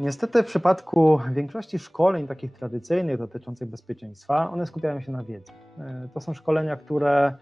Niestety w przypadku większości szkoleń takich tradycyjnych dotyczących bezpieczeństwa, one skupiają się na wiedzy. E, to są szkolenia, które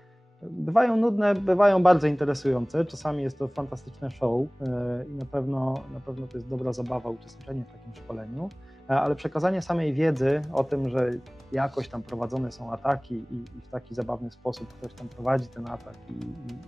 bywają nudne, bywają bardzo interesujące. Czasami jest to fantastyczne show e, i na pewno, na pewno to jest dobra zabawa uczestniczenie w takim szkoleniu, e, ale przekazanie samej wiedzy o tym, że jakoś tam prowadzone są ataki i, i w taki zabawny sposób ktoś tam prowadzi ten atak i, i,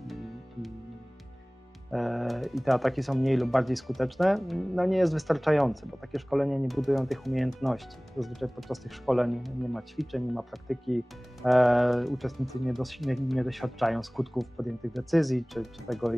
i te ataki są mniej lub bardziej skuteczne, no nie jest wystarczający, bo takie szkolenia nie budują tych umiejętności. Zazwyczaj podczas tych szkoleń nie ma ćwiczeń, nie ma praktyki, e, uczestnicy nie, dos, nie, nie, doświadczają skutków podjętych decyzji, czy, czy tego,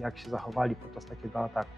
jak się zachowali podczas takiego ataku.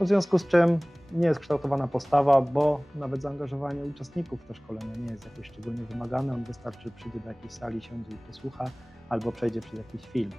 No w związku z czym nie jest kształtowana postawa, bo nawet zaangażowanie uczestników w te szkolenia nie jest jakoś szczególnie wymagane. On wystarczy, przyjdzie do jakiejś sali, siądzie i posłucha, albo przejdzie przez jakiś film.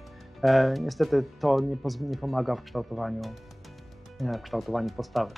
E, niestety to nie, nie pomaga w kształtowaniu, w kształtowaniu postawy.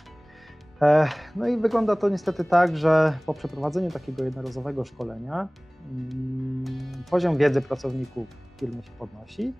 E, no i wygląda to niestety tak, że po przeprowadzeniu takiego jednorazowego szkolenia mm, poziom wiedzy pracowników firmy się podnosi,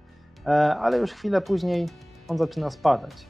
e, ale już chwilę później on zaczyna spadać,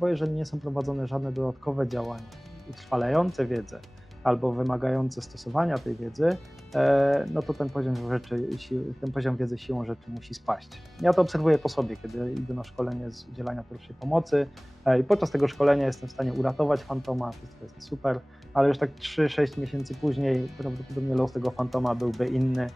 bo jeżeli nie są prowadzone żadne dodatkowe działania utrwalające wiedzę albo wymagające stosowania tej wiedzy, E, no to ten poziom, rzeczy, ten poziom wiedzy siłą rzeczy musi spaść. Ja to obserwuję po sobie, kiedy idę na szkolenie z udzielania pierwszej pomocy e, i podczas tego szkolenia jestem w stanie uratować fantoma, wszystko jest super, ale już tak 3-6 miesięcy później prawdopodobnie los tego fantoma byłby inny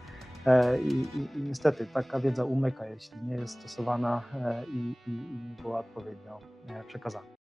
e, i, i, i niestety taka wiedza umyka, jeśli nie jest stosowana i, i nie była odpowiednio przekazana.